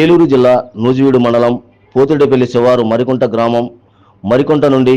ఏలూరు జిల్లా నూజివీడు మండలం పోతుడిపల్లి శివారు మరికుంట గ్రామం మరికుంట నుండి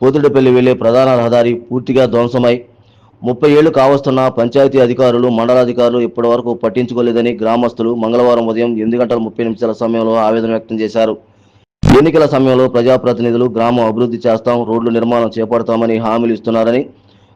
పోతుడిపల్లి వెళ్ళే ప్రధాన రహదారి పూర్తిగా ధ్వంసమై ముప్పై ఏళ్ళు కావస్తున్న పంచాయతీ అధికారులు మండలాధికారులు ఇప్పటివరకు పట్టించుకోలేదని గ్రామస్తులు మంగళవారం ఉదయం ఎనిమిది గంటల ముప్పై నిమిషాల సమయంలో ఆవేదన వ్యక్తం చేశారు. ఎన్నికల సమయంలో ప్రజాప్రతినిధులు గ్రామం అభివృద్ధి చేస్తాం రోడ్లు నిర్మాణం చేపడతామని హామీలు ఇస్తున్నారని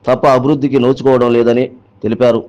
తప్ప అభివృద్ధికి నోచుకోవడం లేదని తెలిపారు.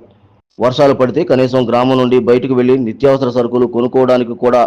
వర్షాలు పడితే కనీసం గ్రామం నుండి బయటకు వెళ్ళి నిత్యావసర సరుకులు కొనుక్కోవడానికి కూడా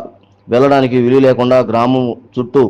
వెళ్ళడానికి వీలు లేకుండా గ్రామం చుట్టూ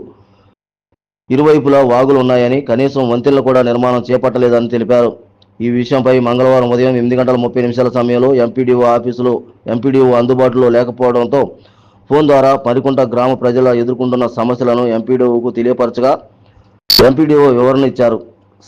ఇరువైపులా వాగులు ఉన్నాయని కనీసం వంతెనలు కూడా నిర్మాణం చేపట్టలేదని తెలిపారు. ఈ విషయంపై మంగళవారం ఉదయం ఎనిమిది గంటల ముప్పై నిమిషాల సమయంలో ఎంపీడీఓ ఆఫీసులో ఎంపీడీఓ అందుబాటులో లేకపోవడంతో ఫోన్ ద్వారా పరికుంట గ్రామ ప్రజల ఎదుర్కొంటున్న సమస్యలను ఎంపీడీఓకు తెలియపరచగా ఎంపీడీఓ వివరణ ఇచ్చారు.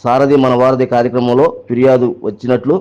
సారథి మన వారధి కార్యక్రమంలో ఫిర్యాదు వచ్చినట్లు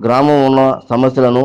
గ్రామం ఉన్న సమస్యలను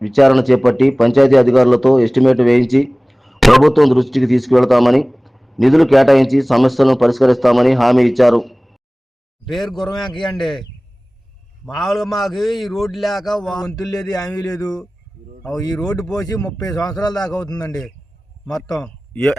విచారణ చేపట్టి పంచాయతీ అధికారులతో ఎస్టిమేట్ వేయించి ప్రభుత్వం దృష్టికి తీసుకువెళతామని నిధులు కేటాయించి సమస్యలను పరిష్కరిస్తామని హామీ ఇచ్చారు. పేరు గుర్రమేకి అండి మామూలుగా మాకు ఈ రోడ్డు లేక వంతులు లేదు ఏమీ లేదు. ఈ రోడ్డు పోసి ముప్పై సంవత్సరాల దాకా అవుతుందండి మొత్తం.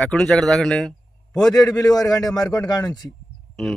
ఎక్కడి నుంచి ఎక్కడ దాకండి పోతేడు బిల్లి వారికి అండి మరికొండ కాడ నుంచి.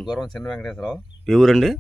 గుర్రం చిన్న వెంకటేశ్వరరావు. ఏ ఊరండి?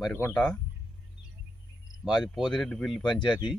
మరికొంట మాది పోదిరెడ్డి బిల్లి పంచాయతీ.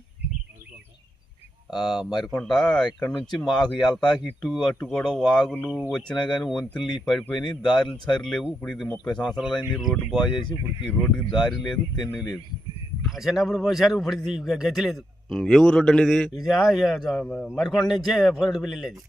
మరికొంట. ఇక్కడ నుంచి మాకు వెళ్తాకి ఇటు అటు కూడా వాగులు వచ్చినా కానీ వంతులు పడిపోయినాయి. దారులు సరిలేవు ఇప్పుడు ఇది ముప్పై సంవత్సరాలు అయింది రోడ్డు బాగు చేసి. ఇప్పుడు ఈ రోడ్డుకి దారి లేదు తెన్ను లేదు. చిన్నప్పుడు పోసారు ఇప్పుడు గతి లేదు. ఏ ఊరు రోడ్డు అండి ఇది? మరికొండ నుంచే పోతేడు బిల్లి లేదు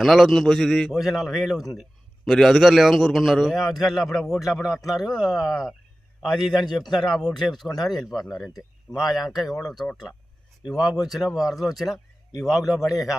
ఎన్నాళ్ళు అవుతుంది పోసేది? పోసి నలభై ఏళ్ళు అవుతుంది. మరి అధికారులు ఏమని కోరుకుంటున్నారు? ఏ అధికారులు అప్పుడు ఓట్లు అప్పుడు వస్తున్నారు. ఆ, అది ఇది అని చెప్తున్నారు ఆ ఓట్లు వేసుకుంటున్నారు వెళ్ళిపోతున్నారు అంతే. మా ఎంక ఎవడో చోట్ల ఈ వాగు వచ్చినా వరదలు వచ్చినా ఈ వాగులో పడి ఇక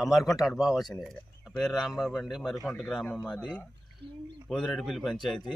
ఆ మరికొంటాడు బాగా వచ్చింది పేరు రాంబాబు అండి మరికొంట గ్రామం మాది. పోదిరెడ్డిపల్లి పంచాయతీ.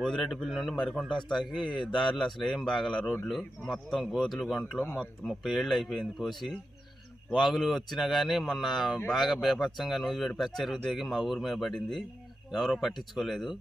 పోదిరెడ్డిపల్లి నుండి మరికొంట వస్తాకి దారిలో అసలు ఏం బాగల రోడ్లు. మొత్తం గోతులు గొంటలు మొత్తం ముప్పై ఏళ్ళు అయిపోయింది పోసి. వాగులు వచ్చినా కానీ మొన్న బాగా బేపచ్చంగా నూజివేడి పెచ్చరుగు దిగి మా ఊరి మీద పడింది. ఎవరో పట్టించుకోలేదు.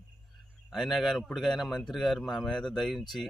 అయినా కానీ ఇప్పటికైనా మంత్రి గారు మా మీద దయించి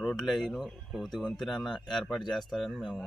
రోడ్లు అయిను కొద్ది వంతునన్న ఏర్పాటు చేస్తారని మేము